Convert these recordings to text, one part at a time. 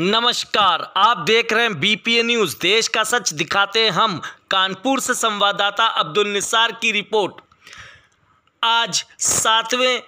नमस्कार, आप देख रहे हैं बीपीए न्यूज़ देश का सच दिखाते हैं हम। कानपुर से संवाददाता अब्दुल निसार की रिपोर्ट। आज सातवें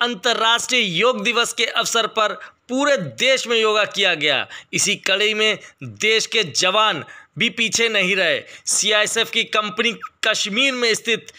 अंतर्राष्ट्रीय योग दिवस के अवसर पर पूरे देश में योगा किया गया। इसी कड़ी में देश के जवान भी पीछे नहीं रहे। सीआईएसएफ की कंपनी कश्मीर में स्थित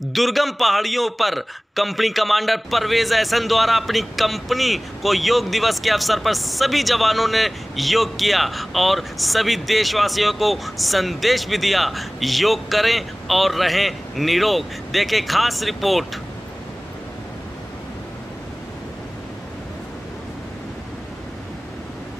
दुर्गम पहाड़ियों पर कंपनी कमांडर परवेज एहसन द्वारा अपनी कंपनी को योग दिवस के अवसर पर सभी जवानों ने योग किया और सभी देशवासियों को संदेश भी दिया, योग करें और रहें निरोग। देखें खास रिपोर्ट।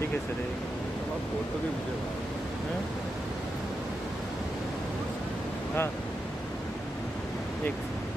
ठीक है सर हाँ। हाँ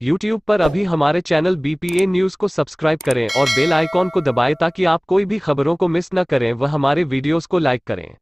YouTube पर अभी हमारे चैनल BPA न्यूज़ को सब्सक्राइब करें और बेल आइकॉन को दबाएँ ताकि आप कोई भी खबरों को मिस न करें व हमारे वीडियोस को लाइक करें।